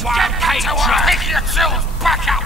the wild cage truck! Pick yourselves back up!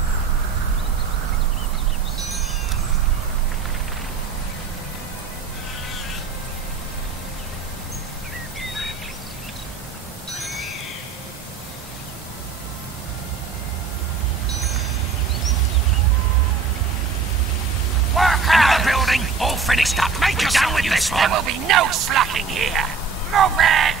Building, all finished up. Make We're us done with with this There will be no slacking here. Move it!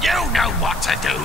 You know what to do.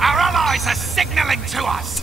Our allies are signaling to us.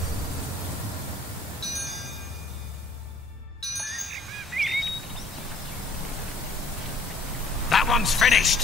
That one's finished.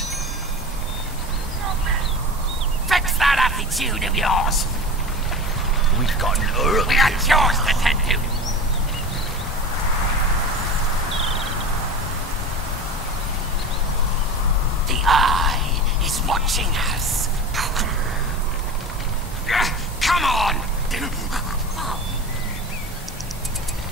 Fix that attitude of yours. We've got an Uruk. We got yours to tend to. The Eye is watching us. Come on!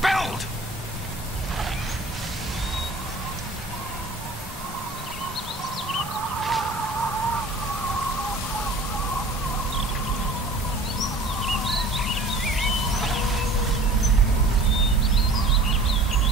Build!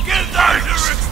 Give those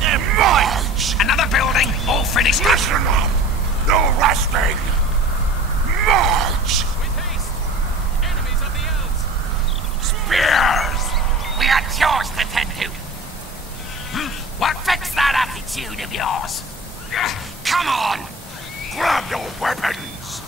Another building, all finished! No resting! March! With haste! Enemies of the elves! Spears! We got yours to tend to. What fix that attitude of yours? Come on! Grab your weapons!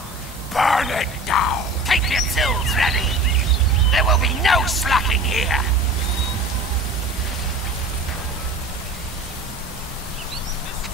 Burn it down! Keep your tools ready! There will be no slacking here!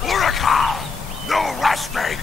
Urakal! No resting!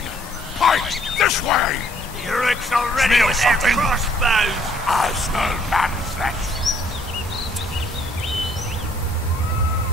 Fight this way! The Uruks already Smell with their something? crossbows. I smell man flesh!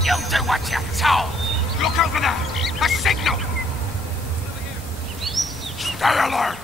You'll do what you're told! Look over there! A signal! Stay alert!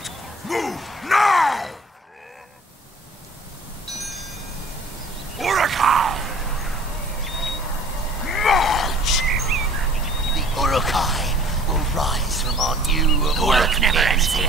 Move now! Urakal! March! The Uruk-hai will rise from our new Work Uruk never pit. ends here.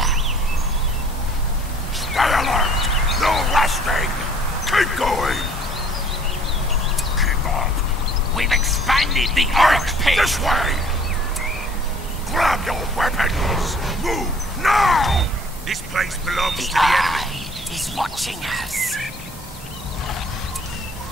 Stay alert! No resting! Keep going! Keep up! We've expanded the Ark Ark pit! This way! Grab your weapons! Move now! This place belongs The to the enemy. Eye is watching us.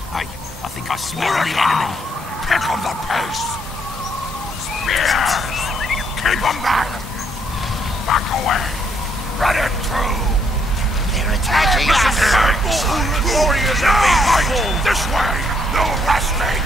Hey, I think I smell the enemy. Pick up the pace! Spears! Keep them back! Back away! Run it through! They're attacking us. here! Uruk Move warriors now! are being Fight. This way! No resting!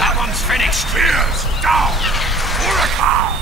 That one's finished. Spears! Down! Urakal!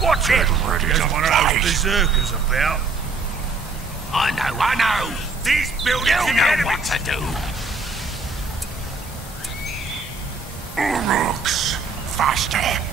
Watch it. ready There's to one of those berserkers about. I know, I know. These buildings You are the know enemy. what to do. Uruks! Faster!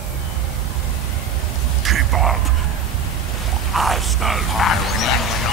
Up! I smell fire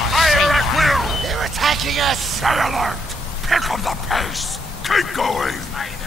Fire at will! They're attacking us. Stay alert! Pick up the pace! Keep going!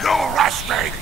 No resting!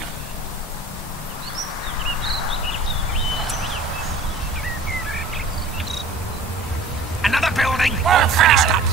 Another building, all finished up.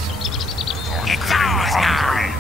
It's ours now.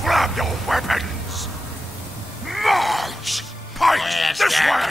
Grab your weapons! March! Yes, this way!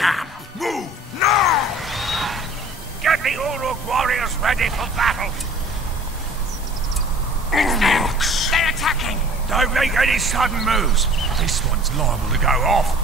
Move now! Get the Uruk warriors ready for battle. Uruks! They're attacking. Don't make any sudden moves. This one's liable to go off.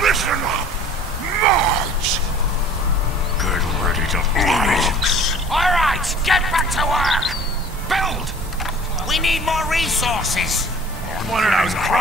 Listen up! March! Get ready to fight! All right, get back to work. Build. We need more resources.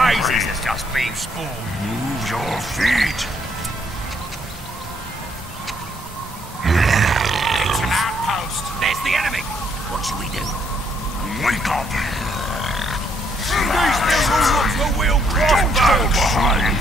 Of those just been spawned. Move your feet! It's an outpost. There's the enemy. What should we do? Wake up! The wheel Don't fall behind!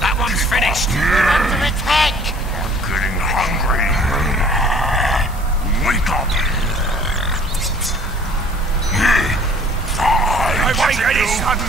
That one's finished. Under attack. Getting hungry.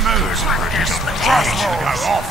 moves like this, to go off.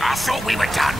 I thought we were done.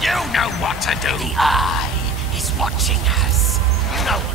You know what to do. The eye is watching us. No one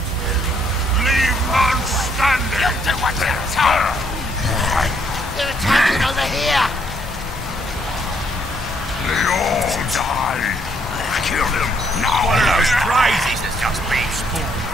Leave man standing. You do what you're told. They're attacking over here. Leon die! Kill them No, one of those crazies has just been spawned.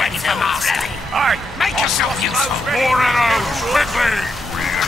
Ready for mastery. Alright, make yourself useful. More arrows! Quickly!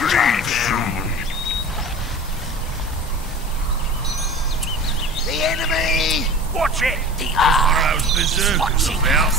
Attack soon! The enemy! Watch it. The is berserkers watching about.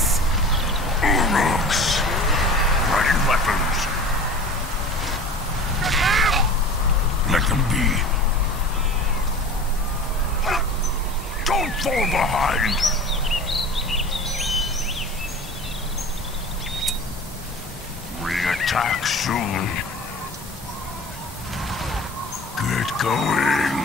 Uruks! Ready weapons! Let them be! Don't fall behind! Re-attack soon! Get going!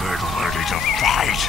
Get ready to fight!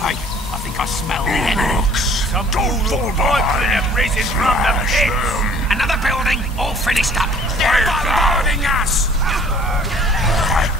Hey, I think I smell the enemy. Uruks! Don't fall behind! have risen from the Smash pit. them! Another building, all finished up. They're bombarding us.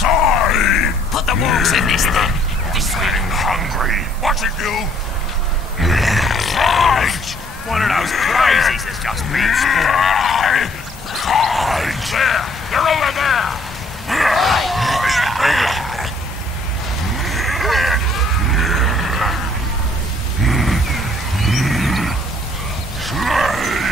Die! Put the walls in this thing. This hungry. What's it do? Fight! One of those crazies has just been. There! They're over there!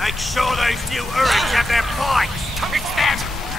Make sure those new Uruks have their pikes. It's them.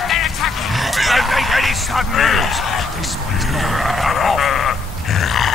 They're attacking. Don't make any sudden moves! This one's not off.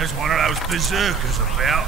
There's one of those berserkers about.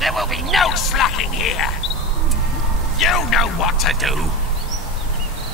There will be no slacking here. You know what to do.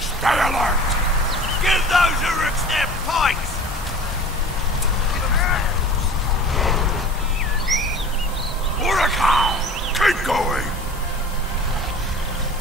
Stay alert! Give those Uruks their pikes. Urakal! Keep going!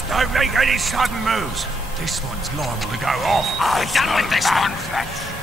Don't make any sudden moves. This one's liable to go off. We're done with this one.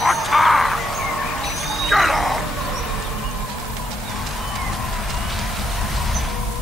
Attack! Get on!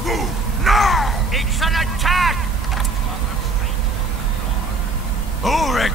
Move now! It's an attack. Ulrich!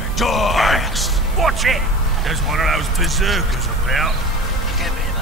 Watch it. There's one of those berserkers about. Give me!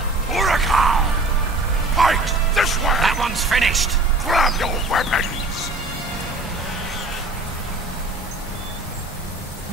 Pikes, this way! That one's finished. Grab your weapons!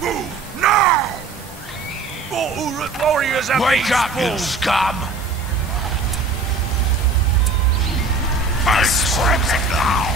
Move! More Uruk warriors have Wake been up, you spawned. scum! Pikes, grab it now!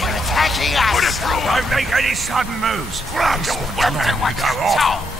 They're attacking Put it us! through! Don't make any sudden moves. Grab your You weapon! do what go you're off! told.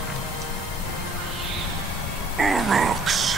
Uruks!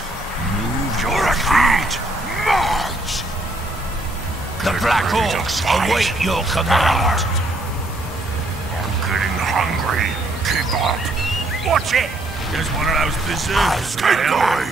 Move your feet! March! The Black Hawks await your command. I'm getting hungry. Keep up. Watch it. There's one of those berserkers. Keep going.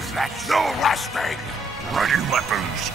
No resting. Ready weapons.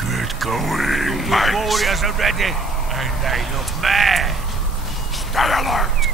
Get going, mates. Warriors are ready, and they look mad. Stay alert.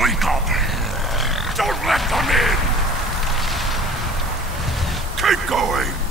Wake up. Don't let them in. Keep going.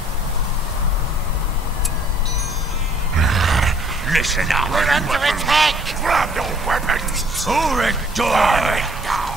Listen up. We're under attack! Grab your weapons. Ulrich Burn die. it down.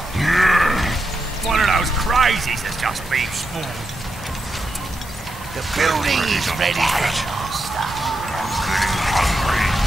One of those crazies has just been spawned. The building is ready for master. Getting hungry.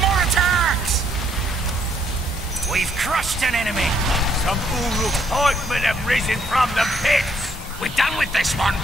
More attacks! We've crushed an enemy. Some Uruk pikemen have risen from the pits. We're done with this one.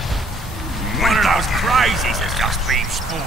One of those crazies has just been spawned.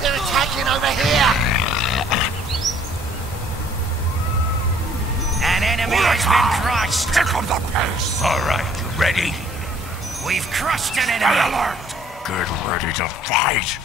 They're attacking over here! An enemy has been crushed. Pick up the pace! All right, you ready? We've crushed an Stay enemy. alert! Get ready to fight!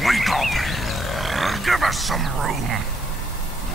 Wake up! Give us some room!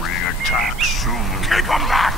We attack soon! Keep them back!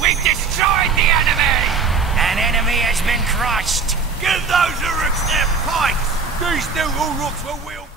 We've destroyed the enemy. An enemy has been crushed. Give those Uruks their pikes! These new Uruks will wield